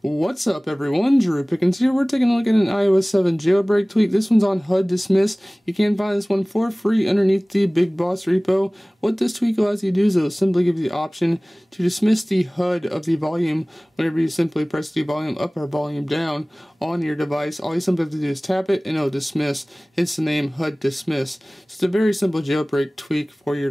What's up everyone, Drew Pickens here. We're taking a look at an iOS 7 jailbreak tweak. This one's on HUD Dismiss. You can find this one for free underneath the Big Boss repo. What this tweak allows you to do is it'll simply give you the option to dismiss the HUD of the volume whenever you simply press the volume up or volume down on your device. All you simply have to do is tap it and it'll dismiss. It's the name HUD Dismiss. It's a very simple jailbreak tweak for your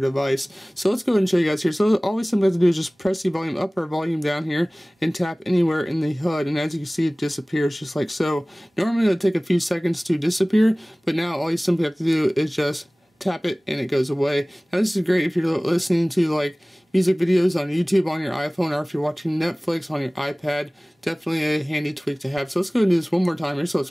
device. So let's go ahead and show you guys here. So all we simply have to do is just press the volume up or volume down here and tap anywhere in the HUD and as you can see it disappears just like so. Normally it would take a few seconds to disappear but now all you simply have to do is just tap it and it goes away. Now this is great if you're listening to like music videos on YouTube on your iPhone or if you're watching Netflix on your iPad. Definitely a handy tweak to have. So let's go and do this one more time here. So let's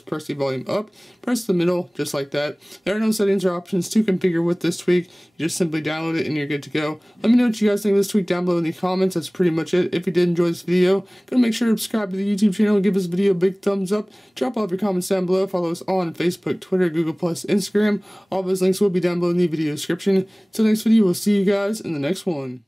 press the volume up, press the middle just like that. There are no settings or options to configure with this tweak. You just simply download it and you're good to go. Let me know what you guys think of this tweak down below in the comments. That's pretty much it. If you did enjoy this video, go make sure to subscribe to the YouTube channel and give this video a big thumbs up. Drop all of your comments down below. Follow us on Facebook, Twitter, Google+, Instagram. All those links will be down below in the video description. Till next video, we'll see you guys in the next one.